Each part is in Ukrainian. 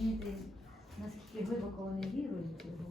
ви розумієте, наскільки глибоко вони вірують його.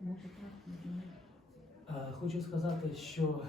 Може так, не знаю. Е, Хочу сказати, що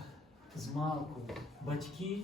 з малку батьки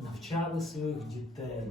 навчали своїх дітей.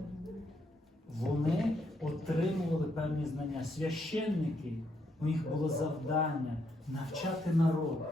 Вони отримували певні знання. Священники, у них було завдання навчати народ.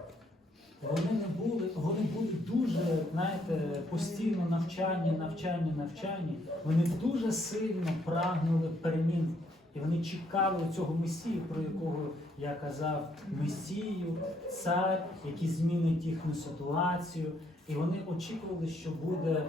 Вони не були, вони були дуже, знаєте, постійно навчання, навчання, навчання. Вони дуже сильно прагнули перемін. І вони чекали цього месію, про якого я казав, месію, цар, який змінить їхню ситуацію. І вони очікували, що буде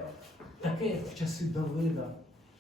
таке, як в часи Давида.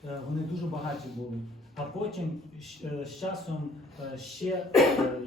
Е, Вони дуже багаті були. А потім е, з часом е, ще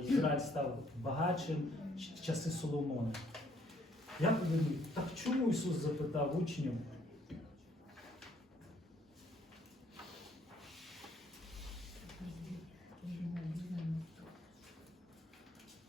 Ізраїль став багатшим часи Соломона. Я подумав, так чому Ісус запитав учнів?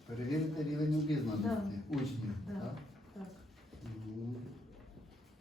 Перевірити рівень обізнаності Да. учнів. Да. Так? Так,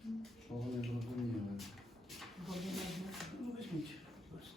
Ну, що вони зрозуміли? бо він одне. Ну, візьміть. будь ласка.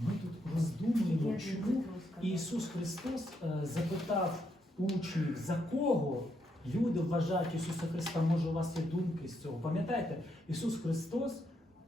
Ми тут роздумуємо, Я чому Петру сказала. Ісус Христос е, запитав учнів, за кого люди вважають Ісуса Христа. Може, у вас є думки з цього? Пам'ятаєте, Ісус Христос,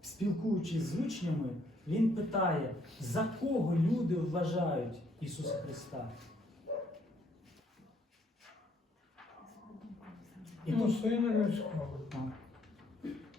спілкуючись з учнями, Він питає, за кого люди вважають Ісуса Христа? І Ну, тут сина людського.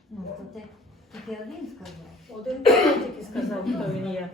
Ну, то ти, тільки один сказав. Один тільки сказав, хто він є.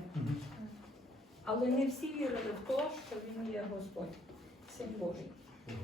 Але не всі вірили в те, що він є Господь, Син Божий.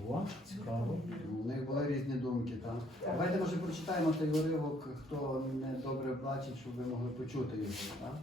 Ого, цікаво. У них були різні думки, так? Давайте, може, прочитаємо той уривок, хто не добре бачить, щоб ви могли почути його, так?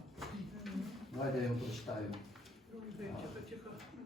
Давайте я його прочитаю.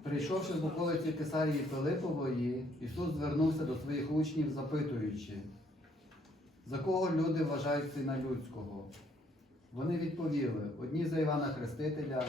Прийшовши з околиці Кесарії Пилипової, Ісус звернувся до своїх учнів, запитуючи, за кого люди вважають сина людського? Вони відповіли: одні за Івана Хрестителя,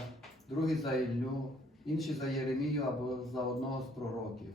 другі за Іллю, інші за Єремію або за одного з пророків.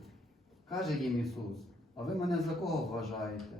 Каже їм Ісус: А ви мене за кого вважаєте?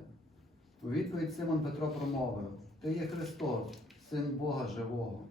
У відповідь Симон Петро промовив: Ти є Христос, син Бога живого.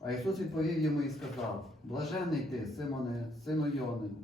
А Ісус відповів йому і сказав: Блажений ти, Симоне, сину Йонин,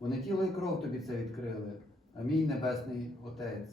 бо не тіло і кров тобі це відкрили, а мій небесний Отець.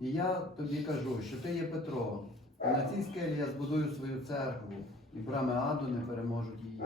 І я тобі кажу, що ти є Петро, і на цій скелі я збудую свою церкву, і брами аду не переможуть її.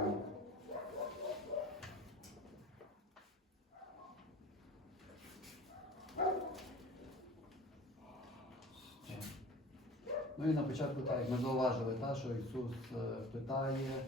Ну і на початку так, ми зауважили, та, що Ісус е, питає,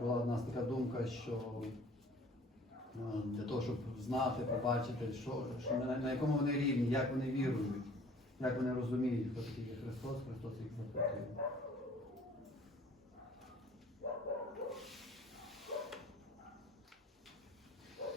була в нас така думка, що е, для того, щоб знати, побачити, що, що на, на якому вони рівні, як вони вірують, як вони розуміють, хто такий Христос, Христос їх запитує.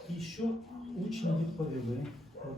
І що учні відповіли от,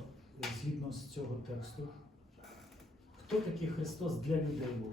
згідно з цього тексту? Хто такий Христос для людей був?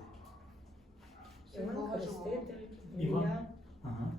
Іван Хреститель, Іван. Ага.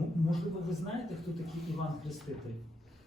М- можливо, ви знаєте, хто такий Іван Хреститель?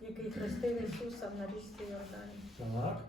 який хрестив Ісуса на річці Йордані. Так.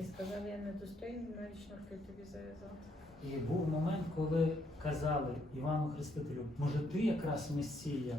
І сказав, я не достойний навіть шнурки тобі зав'язати. І був момент, коли казали Івану Хрестителю, може ти якраз Месія,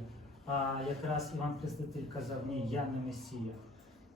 а якраз Іван Хреститель казав, ні, я не Месія.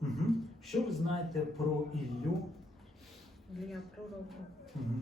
Угу. Що ви знаєте про Іллю? Ілля пророк. Угу.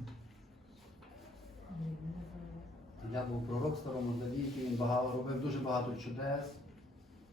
Я був пророк в Старому Завіті, він багато, робив дуже багато чудес,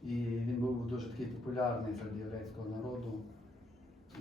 і він був дуже такий популярний серед єврейського народу.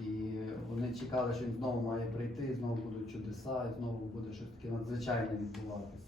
І вони чекали, що він знову має прийти, знову будуть чудеса, і знову буде щось таке надзвичайне відбуватися.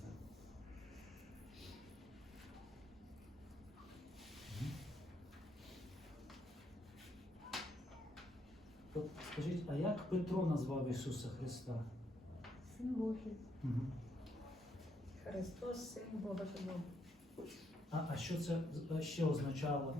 От Скажіть, а як Петро назвав Ісуса Христа? Син Божий. Угу. Христос, Син Бога живого. А, а що це ще означало?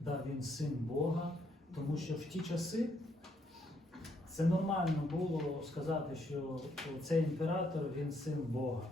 Да, він син Бога, тому що в ті часи це нормально було сказати, що цей імператор він син Бога.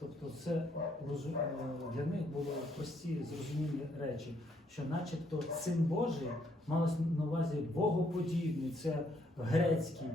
Тобто це е, для них було прості зрозумілі речі. що начебто син Божий малось на увазі богоподібний. Це в грецькій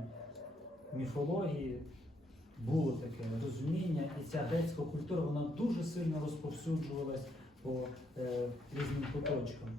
міфології було таке розуміння, і ця грецька культура вона дуже сильно розповсюджувалась по е, різним куточкам.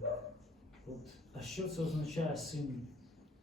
От, а що це означає син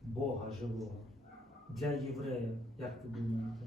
Бога живого для єврея, як ви думаєте?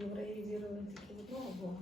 Євреї вірили тільки в одного Бога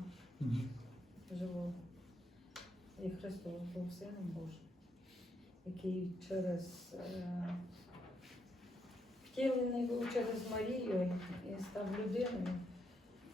живого. І Христос був Сином Божим, який через е, втілений був через Марію і став людиною,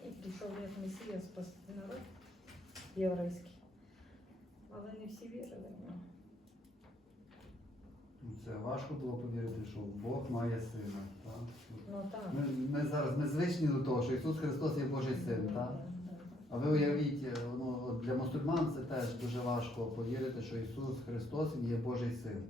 і прийшов як Месія спасти народ єврейський. Але не всі вірили в нього. Це важко було повірити, що Бог має сина. Так? Ну так. Ми, ми зараз ми звичні до того, що Ісус Христос є Божий син. Так? А ви уявіть, е, ну, для мусульман це теж дуже важко повірити, що Ісус Христос є Божий син.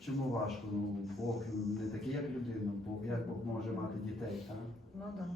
Чому важко? Ну, Бог не такий, як людина, Бог, як Бог може мати дітей, так? Ну так.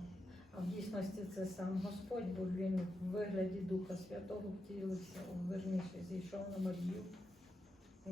А в дійсності це сам Господь, бо він в вигляді Духа Святого втілився, верніше зійшов на Марію.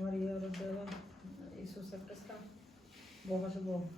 Марія родила Ісуса Христа, Бога живого.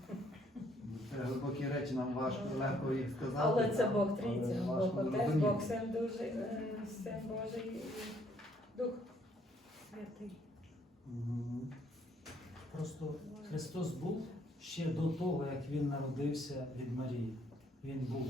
Це глибокі речі, нам важко, легко їх сказати. Але це? Бог Трійця, Бог Отець. Бог Син дуже, е, Син Божий і Дух Святий. Просто Христос був ще до того, як він народився від Марії. Він був.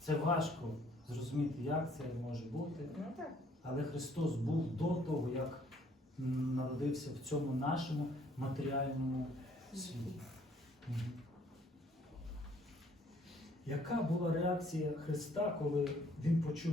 Це важко зрозуміти, як це може бути. Ну. Але Христос був до того, як народився в цьому нашому матеріальному світі. Яка була реакція Христа, коли він почув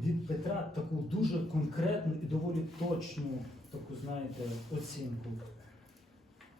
від Петра таку дуже конкретну і доволі точну таку, знаєте, оцінку?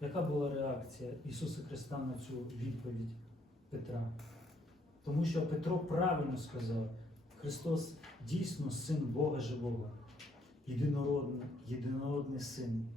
Яка була реакція Ісуса Христа на цю відповідь Петра? Тому що Петро правильно сказав, Христос дійсно син Бога живого, єдинородний, єдинородний син.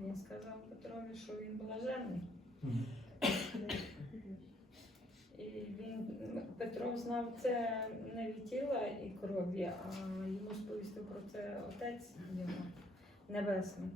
Він сказав Петрові, що він блаженний. І він Петро знав це не від тіла і крові, а йому сповістив про це Отець його Небесний.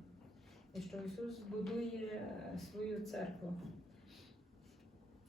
І що Ісус будує свою церкву,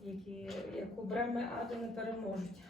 які, яку брами аду не переможуть.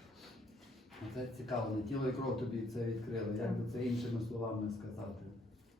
Це цікаво, не тіло і кров тобі це відкрили. Як би це іншими словами сказати?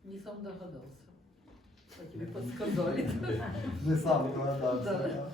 Не сам догадался. А тебе. Не сам догадався.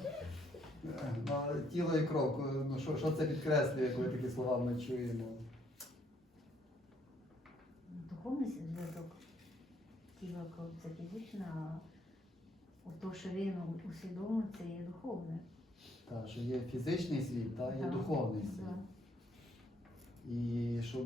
Так? Е, Ну, але тіло і кров, ну що, що це підкреслює, коли такі слова ми чуємо? Духовний зв'язок тіла кров це фізична, а то, що він усвідомив, це є духовне. Та, що є фізичний світ, та, є Так, духовний світ. да. І щоб,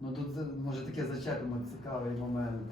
ну тут може таке зачепимо цікавий момент.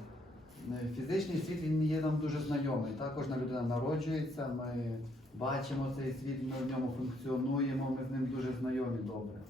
Е, Фізичний світ він є нам дуже знайомий. Так? Кожна людина народжується, ми бачимо цей світ, ми в ньому функціонуємо, ми з ним дуже знайомі добре.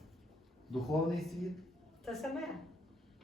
Духовний світ Те саме.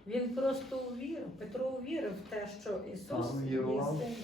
Він просто увірив, Петро увірив в те, що Ісус є. Син Божий.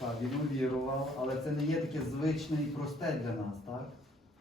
Так, він увірував, але це не є таке звичне і просте для нас, так?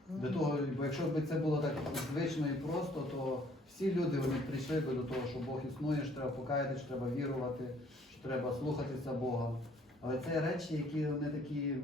Для того, бо якщо б це було так звично і просто, то всі люди вони прийшли би до того, що Бог існує, що треба покаятися, що треба вірувати, що треба слухатися Бога. Але це речі, які вони такі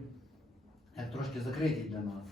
трошки закриті для нас.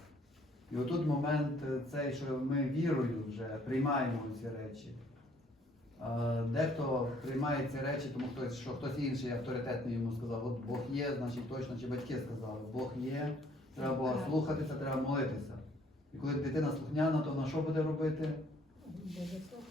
І отут момент е, цей, що ми вірою вже приймаємо ці речі. Е, Дехто приймає ці речі, тому хтось, що хтось інший авторитетний йому сказав, от Бог є, значить точно, чи батьки сказали, Бог є, треба Бога слухатися, треба молитися. І коли дитина слухняна, то вона що буде робити?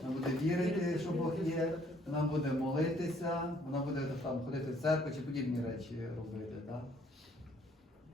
Вона буде вірити, що Бог є, вона буде молитися, вона буде там ходити в церкву чи подібні речі робити. Так?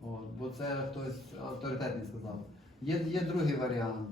От, бо це хтось авторитетний сказав. Є, є другий варіант,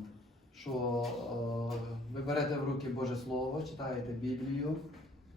що е, ви берете в руки Боже Слово, читаєте Біблію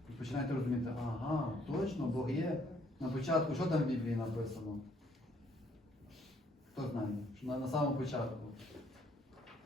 і починаєте розуміти, ага, точно, Бог є. На початку, що там в Біблії написано? Хто знає? Що на, на самому початку?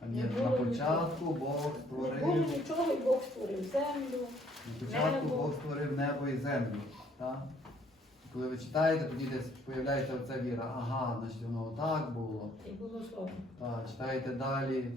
А ні, Не на початку Бог Не було нічого, і Бог створив землю. На початку Небо. Бог створив небо і землю. Так? Коли ви читаєте, тоді десь з'являється оця віра. Ага, значить воно так було. І було слово. Так, читаєте далі,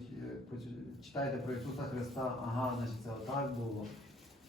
читаєте про Ісуса Христа, ага, значить це отак було.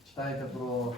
Читаєте про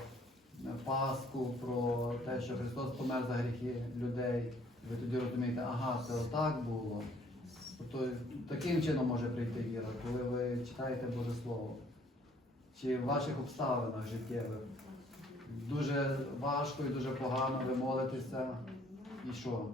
Пасху, про те, що Христос помер за гріхи людей. Ви тоді розумієте, ага, це отак було. Тобто таким чином може прийти віра, коли ви читаєте Боже Слово. Чи в ваших обставинах життєвих. Дуже важко і дуже погано, ви молитеся. І що?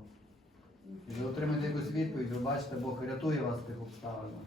І ви отримаєте якусь відповідь, ви бачите, Бог рятує вас в тих обставинах.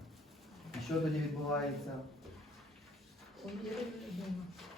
І що тоді відбувається?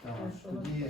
Так, тоді,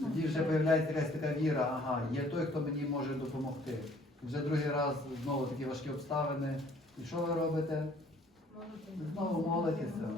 тоді вже з'являється якась така віра, ага, є той, хто мені може допомогти. Вже другий раз знову такі важкі обставини. І що ви робите? Знову молитеся.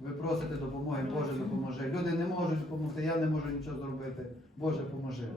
Ви просите допомоги, Боже допоможи. Люди не можуть допомогти, я не можу нічого зробити. Боже, поможи.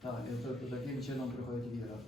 Так, і то таким чином приходить віра.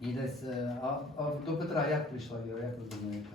І десь, е, а, а до Петра як прийшла віра, як ви думаєте?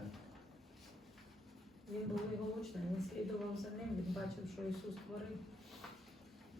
Він був його учнем, він слідував за ним, він бачив, що Ісус творив.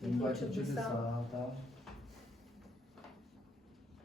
Він бачив чудеса. чудеса, так.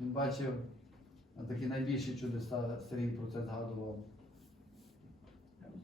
Він бачив такі найбільші чудеса, Сергій про це згадував.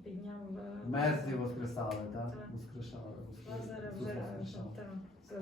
Підняв е, воскресали, так? Так. Воскрешали. Лазаря вже там так.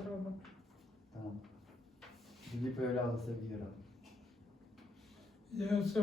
Так. Тоді появлялася віра. Я оце